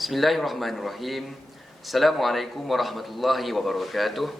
Bismillahirrahmanirrahim. Assalamualaikum warahmatullahi wabarakatuh.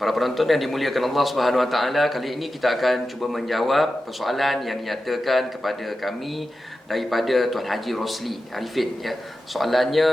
Para penonton yang dimuliakan Allah Subhanahu Wa Taala, kali ini kita akan cuba menjawab persoalan yang dinyatakan kepada kami daripada Tuan Haji Rosli Arifin ya. Soalannya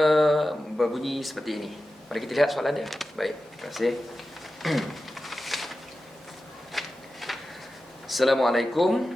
berbunyi seperti ini. Mari kita lihat soalan dia. Baik, terima kasih. Assalamualaikum.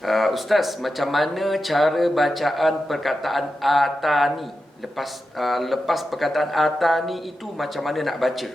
Uh, Ustaz, macam mana cara bacaan perkataan atani lepas uh, lepas perkataan atani itu macam mana nak baca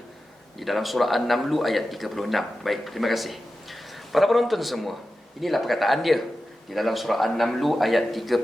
di dalam surah An-Naml ayat 36. Baik, terima kasih. Para penonton semua, inilah perkataan dia di dalam surah An-Naml ayat 36.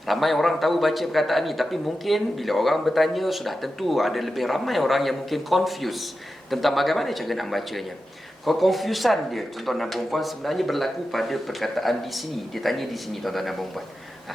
Ramai orang tahu baca perkataan ini tapi mungkin bila orang bertanya sudah tentu ada lebih ramai orang yang mungkin confused tentang bagaimana cara nak bacanya. Kalau confusion dia tuan-tuan dan puan sebenarnya berlaku pada perkataan di sini. Dia tanya di sini tuan-tuan dan puan. Ha,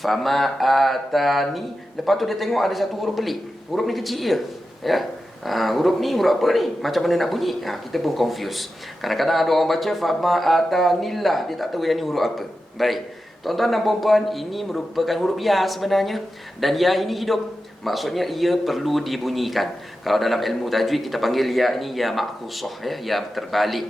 Fama atani. Lepas tu dia tengok ada satu huruf pelik. Huruf ni kecil je. Ya? Ha, huruf ni huruf apa ni? Macam mana nak bunyi? Ha, Kita pun confuse Kadang-kadang ada orang baca Fama atanillah. Dia tak tahu yang ni huruf apa. Baik Tuan-tuan dan puan-puan Ini merupakan huruf ya sebenarnya Dan ya ini hidup Maksudnya ia perlu dibunyikan Kalau dalam ilmu tajwid kita panggil ya ini ya makusah ya, Ya terbalik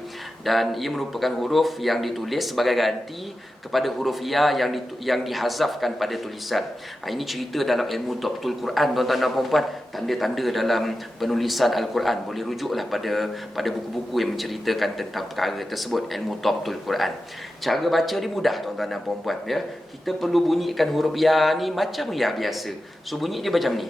dan ia merupakan huruf yang ditulis sebagai ganti kepada huruf ya yang di, yang dihazafkan pada tulisan. Ha, ini cerita dalam ilmu Dhabtul Quran tuan-tuan dan puan-puan, tanda-tanda dalam penulisan Al-Quran. Boleh rujuklah pada pada buku-buku yang menceritakan tentang perkara tersebut ilmu Dhabtul Quran. Cara baca dia mudah tuan-tuan dan puan-puan ya. Kita perlu bunyikan huruf ya ni macam ya biasa. So bunyi dia macam ni.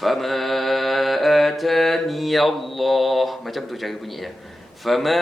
Fama atani Allah. Macam tu cara bunyinya. Fama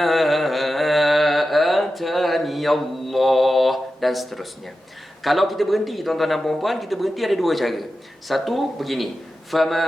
atani Allah dan seterusnya. Kalau kita berhenti tuan-tuan dan puan-puan, kita berhenti ada dua cara. Satu begini. Fama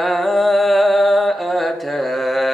atani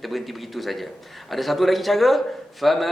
kita berhenti begitu saja. Ada satu lagi cara. Fama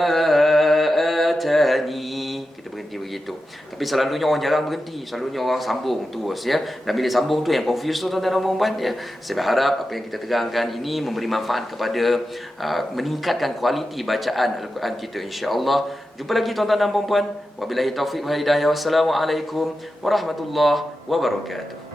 atani. Kita berhenti begitu. Tapi selalunya orang jarang berhenti. Selalunya orang sambung terus ya. Dan bila sambung tu yang confuse tu tuan-tuan dan puan-puan ya. Saya berharap apa yang kita tegangkan ini memberi manfaat kepada uh, meningkatkan kualiti bacaan Al-Quran kita insya-Allah. Jumpa lagi tuan-tuan dan puan-puan. Wabillahi taufiq wa hidayah. Wassalamualaikum warahmatullahi wabarakatuh.